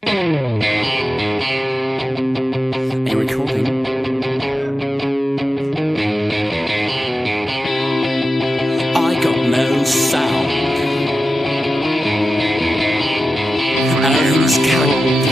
Are you recording? I got no sound. Everything's cold.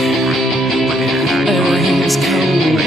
Everything's cold.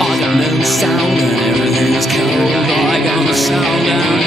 I got no sound and everything's cold. I got no sound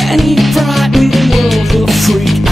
Any frightened world will freak.